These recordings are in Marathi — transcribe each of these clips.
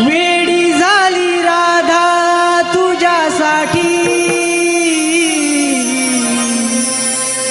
वेडी झाली राधा तुझ्यासाठी.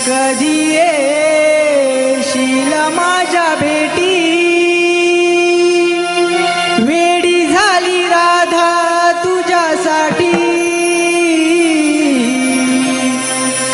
कधी येशील माझ्या भेटी? वेडी झाली राधा तुझ्यासाठी.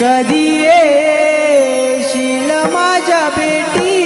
कधी येशील माझ्या भेटी?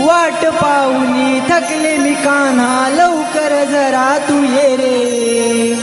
वाट पाहुनी मी थकले मी काना लवकर जरा तू ये रे.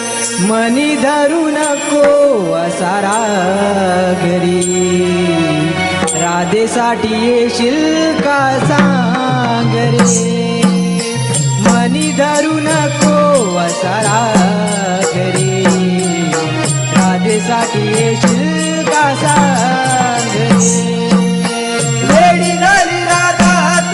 मनी धरू नको असारा घरी राधेसाठी येशील का सांग रे. मनी धरू नको असारा घरी राधेसाठी येशील